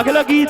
ਅਗਲਾ ਗੀਤ।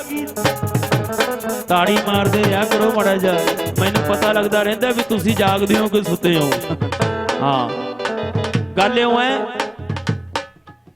ਤਾੜੀ ਮਾਰਦੇ ਰਿਹਾ ਕਰੋ ਮੜਾ ਜਾ ਮੈਨੂੰ ਪਤਾ ਲੱਗਦਾ ਰਹਿੰਦਾ ਵੀ ਤੁਸੀਂ ਜਾਗਦੇ ਹੋ ਕਿ ਸੁੱਤੇ ਹੋ। ਹਾਂ। ਗੱਲ ਇਉਂ ਹੈ,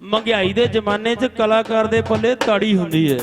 ਮਹਿੰਗਾਈ ਦੇ ਜ਼ਮਾਨੇ 'ਚ ਕਲਾਕਾਰ ਦੇ ਪੱਲੇ ਤਾੜੀ ਹੁੰਦੀ ਹੈ।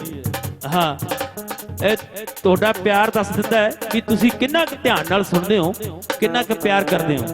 ਹਾਂ। ਇਹ ਤੁਹਾਡਾ ਪਿਆਰ ਦੱਸ ਦਿੰਦਾ ਹੈ ਕਿ ਤੁਸੀਂ ਕਿੰਨਾ ਕੁ ਧਿਆਨ ਨਾਲ ਸੁਣਦੇ ਹੋ, ਕਿੰਨਾ ਕੁ ਪਿਆਰ ਕਰਦੇ ਹੋ।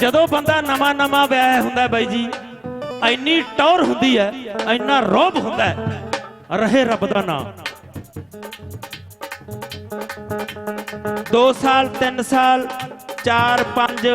ਜਦੋਂ ਬੰਦਾ ਨਵਾਂ ਨਵਾਂ ਵਿਆਹ ਹੁੰਦਾ ਬਾਈ ਜੀ, ਇੰਨੀ ਟੌਰ ਹੁੰਦੀ ਹੈ, ਇੰਨਾ ਰੋਬ ਹੁੰਦਾ ਹੈ। ਰਹੇ ਰੱਬ ਦਾ ਨਾਮ। 2 ਸਾਲ 3 ਸਾਲ 4 5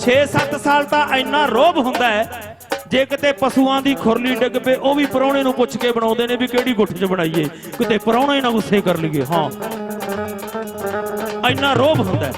6 7 ਸਾਲ ਤਾਂ ਇੰਨਾ ਰੋਬ ਹੁੰਦਾ ਹੈ, ਜੇ ਕਿਤੇ ਪਸ਼ੂਆਂ ਦੀ ਖੁਰਲੀ ਡਿੱਗ ਪਏ, ਉਹ ਵੀ ਪਰੌਣੇ ਨੂੰ ਪੁੱਛ ਕੇ ਬਣਾਉਂਦੇ ਨੇ ਵੀ ਕਿਹੜੀ ਗੁੱਠ 'ਚ ਬਣਾਈਏ। ਕਿਤੇ ਪਰੌਣਾ ਹੀ ਨਾ ਗੁੱਸੇ ਕਰ ਲਈਏ, ਹਾਂ। ਇੰਨਾ ਰੋਬ ਹੁੰਦਾ ਹੈ।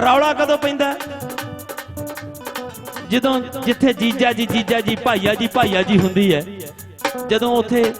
ਰੌਲਾ ਕਦੋਂ ਪੈਂਦਾ ਜਦੋਂ ਜਿੱਥੇ ਜੀਜਾ ਜੀ ਜੀਜਾ ਜੀ ਭਾਈਆ ਜੀ ਭਾਈਆ ਜੀ ਹੁੰਦੀ ਹੈ ਜਦੋਂ ਉੱਥੇ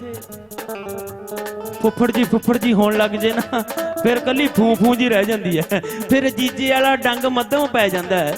ਫੁੱਫੜ ਜੀ ਫੁੱਫੜ ਜੀ ਹੋਣ ਲੱਗ ਜੇ ਨਾ ਫਿਰ ਕੱਲੀ ਫੂ ਫੂ ਜੀ ਰਹਿ ਜਾਂਦੀ ਹੈ। ਫਿਰ ਜੀਜੇ ਵਾਲਾ ਡੰਗ ਮੱਧਮ ਪੈ ਜਾਂਦਾ ਹੈ।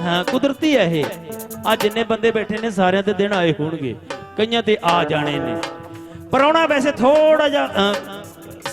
ਹਾਂ ਕੁਦਰਤੀ ਹੈ ਇਹ। ਆ ਜਿੰਨੇ ਬੰਦੇ ਬੈਠੇ ਨੇ ਸਾਰਿਆਂ ਤੇ ਦਿਨ ਆਏ ਹੋਣਗੇ। ਕਈਆਂ ਤੇ ਆ ਜਾਣੇ ਨੇ। ਪਰੌਣਾ ਵੈਸੇ ਥੋੜਾ ਜਿਹਾ ਅਹ,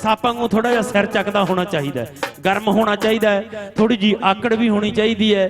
ਸਾਪਾਂ ਨੂੰ ਥੋੜਾ ਜਿਹਾ ਸਿਰ ਚੱਕਦਾ ਹੋਣਾ ਚਾਹੀਦਾ ਗਰਮ ਹੋਣਾ ਚਾਹੀਦਾ ਹੈ। ਥੋੜੀ ਜੀ ਆਕੜ ਵੀ ਹੋਣੀ ਚਾਹੀਦੀ ਹੈ।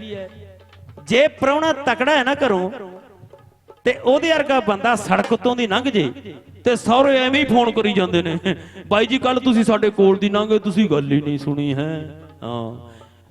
ਜੇ ਪ੍ਰਾਹੁਣਾ ਤਕੜਾ ਹੈ ਨਾ ਘਰੋਂ, ਤੇ ਉਹਦੇ ਵਰਗਾ ਬੰਦਾ ਸੜਕ ਤੋਂ ਦੀ ਲੰਘ ਜੇ, ਤੇ ਸਹੁਰੇ ਐਵੇਂ ਹੀ ਫੋਨ ਕਰੀ ਜਾਂਦੇ ਨੇ। ਬਾਈ ਜੀ ਕੱਲ ਤੁਸੀਂ ਸਾਡੇ ਕੋਲ ਦੀ ਲੰਘੇ ਤੁਸੀਂ ਗੱਲ ਹੀ ਨਹੀਂ ਸੁਣੀ, ਹੈ? ਹਾਂ।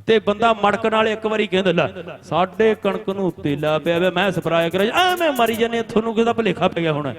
ਤੇ ਬੰਦਾ ਮੜਕ ਨਾਲ ਇੱਕ ਵਾਰੀ ਕਹਿੰਦਾ, ਲੈ, ਸਾਡੇ ਕਣਕ ਨੂੰ ਤੇਲਾ ਪਿਆ ਵੇ, ਮੈਂ ਸਪਰਾਇਆ ਕਰਾਂ ਐਵੇਂ ਮਰੀ ਜਾਂਦੇ ਤੁਹਾਨੂੰ ਕਿਹਦਾ ਭਲੇਖਾ ਪੈ ਗਿਆ ਹੁਣ?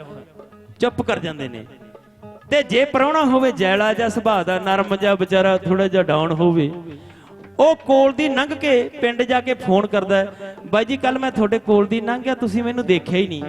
ਚੁੱਪ ਕਰ ਜਾਂਦੇ ਨੇ। ਤੇ ਜੇ ਪ੍ਰਾਹੁਣਾ ਹੋਵੇ, ਜੈਲਾ ਜਾਂ ਸੁਭਾਅ ਦਾ, ਨਰਮ ਜਿਹਾ ਵਿਚਾਰਾ ਥੋੜਾ ਜਿਹਾ ਡਾਊਨ ਹੋਵੇ ਉਹ ਕੋਲ ਦੀ ਲੰਘ ਕੇ ਪਿੰਡ ਜਾ ਕੇ ਫੋਨ ਕਰਦਾ ਬਾਈ ਜੀ ਕੱਲ ਮੈਂ ਤੁਹਾਡੇ ਕੋਲ ਦੀ ਲੰਘ ਗਿਆ ਤੁਸੀਂ ਮੈਨੂੰ ਦੇਖਿਆ ਹੀ ਨਹੀਂ।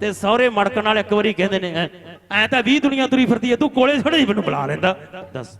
ਤੇ ਸਹੁਰੇ ਮੜਕ ਨਾਲ ਇੱਕ ਵਾਰੀ ਕਹਿੰਦੇ ਨੇ, ਐ ਤਾਂ 20 ਦੁਨੀਆ ਤੁਰੀ ਫਿਰਦੀ ਐ, ਤੂੰ ਕੋਲੇ ਥੋੜਾ ਜਿਹਾ ਮੈਨੂੰ ਬੁਲਾ ਲੈਂਦਾ। ਦੱਸ।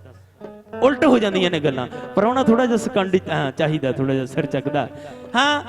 ਉਲਟ ਹੋ ਜਾਂਦੀਆਂ ਨੇ ਗੱਲਾਂ। ਪਰ ਉਹਨਾਂ ਥੋੜਾ ਜਿਹਾ ਸਕੰਡ ਚਾਹੀਦਾ ਥੋੜਾ ਜਿਹਾ ਸਿਰ ਚੱਕਦਾ। ਹਾਂ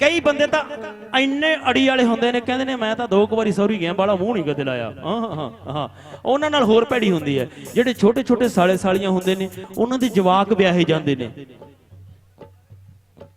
ਕਈ ਬੰਦੇ ਤਾਂ ਇੰਨੇ ਅੜੀ ਵਾਲੇ ਹੁੰਦੇ ਨੇ ਕਹਿੰਦੇ ਨੇ ਮੈਂ ਤਾਂ ਦੋ ਕੁ ਵਾਰੀ ਸੌਰੀ ਗਿਆ ਬਾਲਾ ਮੂੰਹ ਨਹੀਂ ਕਦੇ ਲਾਇਆ। ਹਾਂ ਹਾਂ ਹਾਂ ਉਹਨਾਂ ਨਾਲ ਹੋਰ ਭੈੜੀ ਹੁੰਦੀ ਹੈ। ਜਿਹੜੇ ਛੋਟੇ ਛੋਟੇ ਸਾਲੇ ਸਾਲੀਆਂ ਹੁੰਦੇ ਨੇ ਉਹਨਾਂ ਦੇ ਜਵਾਕ ਵਿਆਹੇ ਜਾਂਦੇ ਨੇ।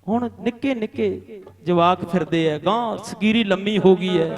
ਹੁਣ ਨਿੱਕੇ ਨਿੱਕੇ ਜਵਾਕ ਫਿਰਦੇ ਆ ਗਾਂ ਸਕੀਰੀ ਲੰਮੀ ਹੋ ਗਈ ਹੈ।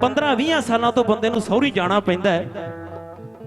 15 20 ਸਾਲਾਂ ਤੋਂ ਬੰਦੇ ਨੂੰ ਸੌਰੀ ਜਾਣਾ ਪੈਂਦਾ ਹੈ।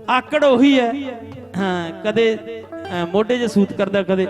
ਆਕੜ ਉਹੀ ਹੈ। ਹਾਂ ਕਦੇ ਮੋਢੇ 'ਚ ਸੂਤ ਕਰਦਾ ਕਦੇ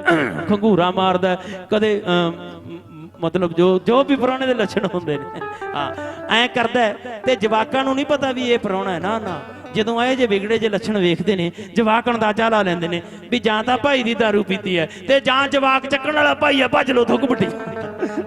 ਖੰਗੂਰਾ ਮਾਰਦਾ ਕਦੇ ਅਹ, ਮਤਲਬ ਜੋ ਜੋ ਵੀ ਪੁਰਾਣੇ ਦੇ ਲੱਛਣ ਹੁੰਦੇ ਨੇ। ਹਾਂ, ਐ ਕਰਦਾ ਤੇ ਜਵਾਕਾਂ ਨੂੰ ਨਹੀਂ ਪਤਾ ਵੀ ਇਹ ਪੁਰਾਣਾ ਹੈ ਨਾ ਨਾ। ਜਦੋਂ ਇਹ ਜੇ ਵਿਗੜੇ ਜੇ ਲੱਛਣ ਵੇਖਦੇ ਨੇ, ਜਵਾਕ ਅੰਦਾਜ਼ਾ ਲਾ ਲੈਂਦੇ ਨੇ ਵੀ ਜਾਂ ਤਾਂ ਭਾਈ ਦੀ दारू ਪੀਤੀ ਹੈ ਤੇ ਜਾਂ ਜਵਾਕ ਚੱਕਣ ਵਾਲਾ ਭਾਈ ਆ ਭੱਜ ਲੋ ਥੁੱਕ ਬੁੱਟੀ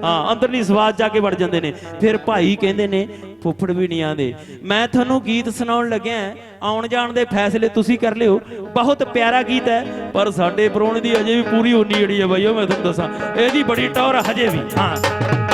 ਹਾਂ, ਅੰਦਰਲੀ ਸਵਾਦ ਜਾ ਕੇ ਵੜ ਜਾਂਦੇ ਨੇ। ਫਿਰ ਭਾਈ ਕਹਿੰਦੇ ਨੇ ਫੁੱਫੜ ਵੀ ਨਹੀਂ ਆਂਦੇ ਮੈਂ ਤੁਹਾਨੂੰ ਗੀਤ ਸੁਣਾਉਣ ਲੱਗਿਆ ਆਉਣ ਜਾਣ ਦੇ ਫੈਸਲੇ ਤੁਸੀਂ ਕਰ ਲਿਓ। ਬਹੁਤ ਪਿਆਰਾ ਗੀਤ ਹੈ। ਪਰ ਸਾਡੇ ਪ੍ਰਾਹੁਣੇ ਦੀ ਅਜੇ ਵੀ ਪੂਰੀ ਉਨੀ ਜਿਹੜੀ ਹੈ ਬਾਈ, ਉਹ ਮੈਂ ਤੁਹਾਨੂੰ ਦੱਸਾਂ। ਇਹਦੀ ਬੜੀ ਟੌਰ ਹਜੇ ਵੀ। ਹਾਂ,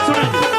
ਸੁਣੋ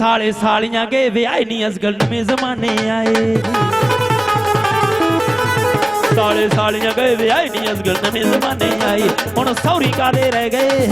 ਸਾਲੇ ਸਾਲੀਆਂ ਗਏ ਵਿਆਹ ਨਹੀਂ ਅਸਗਲ ਨਵੇਂ ਜ਼ਮਾਨੇ ਆਏ। ਸਾਲੇ ਸਾਲੀਆਂ ਗਏ ਵਿਆਹ ਨਹੀਂ ਅਸਗਲ ਨਵੇਂ ਜ਼ਮਾਨੇ ਆਏ। ਹੁਣ ਸੌਰੀ ਕਾਦੇ ਰਹਿ ਗਏ?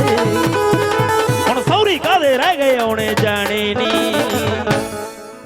ਹੁਣ ਸੌਰੀ ਕਾਦੇ ਰਹਿ ਗਏ ਆਉਣੇ ਜਾਣੇ ਨਹੀਂ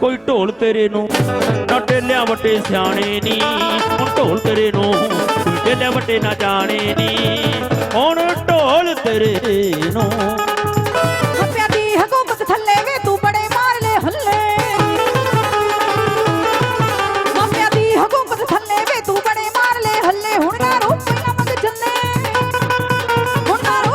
ਕੋਈ ਢੋਲ ਤੇਰੇ ਨੂੰ ਨਾ ਟੇਲਿਆਂ ਵੱਟੇ ਸਿਆਣੇ ਨਹੀਂ ਹੁਣ ਢੋਲ ਤੇਰੇ ਨੂੰ ਕੋਈ ਟੇਲਿਆਂ ਵੱਟੇ ਨਾ ਜਾਣੇ ਨਹੀਂ ਹੁਣ ਢੋਲ ਤੇਰੇ ਨੂੰ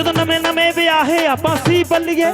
ਜਦੋਂ ਨਵੇਂ ਨਵੇਂ ਵਿਆਹੇ ਆਪਾਂ ਸੀ ਬੱਲੀਏ,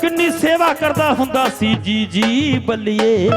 ਕਿੰਨੀ ਸੇਵਾ ਕਰਦਾ ਹੁੰਦਾ ਸੀ ਜੀ ਜੀ ਬੱਲੀਏ।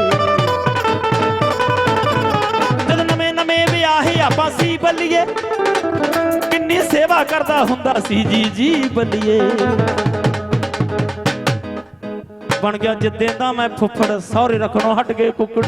ਜਦੋਂ ਨਵੇਂ ਨਵੇਂ ਵਿਆਹੇ ਆਪਾਂ ਸੀ ਬੱਲੀਏ, ਕਿੰਨੀ ਸੇਵਾ ਕਰਦਾ ਹੁੰਦਾ ਸੀ ਜੀ ਜੀ ਬੱਲੀਏ। ਬਣ ਗਿਆ ਜਿੱਦੇ ਦਾ ਮੈਂ ਫੁੱਫੜ ਸਹੁਰੇ ਰੱਖਣੋਂ ਹਟ ਗਏ ਕੁੱਕੜ।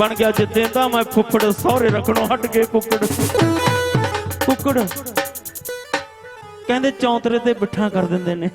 ਬਣ ਗਿਆ ਜਿੱਦੇ ਦਾ ਮੈਂ ਫੁੱਫੜ ਸਹੁਰੇ ਰੱਖਣੋਂ ਹਟ ਗਏ ਕੁੱਕੜ। ਕੁੱਕੜ। ਕਹਿੰਦੇ ਚੌਂਤਰੇ ਤੇ ਬਿਠਾ ਕਰ ਦਿੰਦੇ ਨੇ।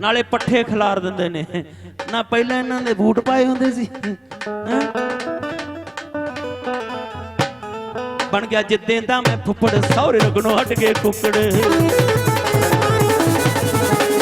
ਨਾਲੇ ਪੱਠੇ ਖਿਲਾਰ ਦਿੰਦੇ ਨੇ। ਨਾ ਪਹਿਲਾਂ ਇਹਨਾਂ ਦੇ ਬੂਟ ਪਾਏ ਹੁੰਦੇ ਸੀ। ਬਣ ਗਿਆ ਜਿੱਦਾਂ ਦਾ ਮੈਂ ਫੁੱਫੜ ਸਹੁਰੇ ਰਗਣੋਂ ਹਟ ਗਏ ਕੁੱਕੜ।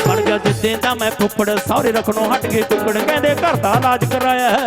ਬਣ ਗਿਆ ਜਿੱਦਾਂ ਦਾ ਮੈਂ ਫੁੱਫੜ ਸਹੁਰੇ ਰਖਣੋਂ ਹਟ ਗਏ ਕੁੱਕੜ। ਕਹਿੰਦੇ ਘਰ ਦਾ ਇਲਾਜ ਕਰਾਇਆ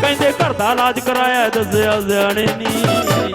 ਕਹਿੰਦੇ ਘਰ ਦਾ ਇਲਾਜ ਕਰਾਇਆ ਦੱਸਿਆ ਸਿਆਣੇ ਨਹੀਂ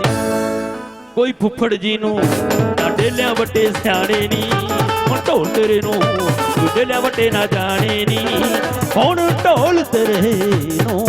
ਕੋਈ ਫੁੱਫੜ ਜੀ ਨੂੰ ਨਾ ਡੇਲਿਆਂ ਵੱਡੇ ਸਿਆਣੇ ਨਹੀਂ ਹੁਣ ਢੋਲ ਤੇਰੇ ਨੂੰ ਡੇਲਿਆਂ ਵੱਡੇ ਨਾ ਜਾਣੇ ਨਹੀਂ ਹੁਣ ਢੋਲ ਤੇਰੇ ਨੂੰ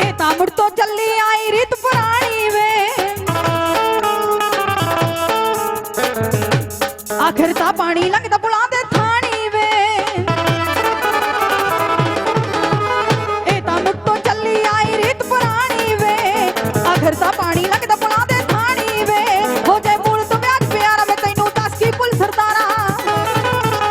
ਇਹ ਤਾਂ ਮੁੜ ਤੋਂ ਚੱਲੀ ਆਈ ਰੀਤ ਪੁਰਾਣੀ ਵੇ। ਆਖਰ ਤਾਂ ਪਾਣੀ ਲੰਘਦਾ ਪੁਲਾਂ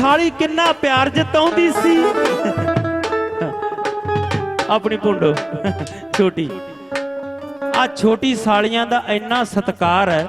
ਸਾਲੀ ਕਿੰਨਾ ਪਿਆਰ ਜਤਾਉਂਦੀ ਸੀ। ਆਪਣੀ ਪੁੰਡੋ ਛੋਟੀ। ਆ ਛੋਟੀ ਸਾਲੀਆਂ ਦਾ ਇੰਨਾ ਸਤਿਕਾਰ ਹੈ।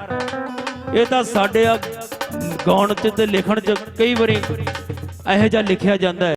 ਇਹ ਤਾਂ ਸਾਡੇ ਆ ਗਾਉਣ ਚ ਤੇ ਲਿਖਣ ਚ ਕਈ ਵਾਰੀ ਇਹੋ ਜਿਹਾ ਲਿਖਿਆ ਜਾਂਦਾ ਹੈ।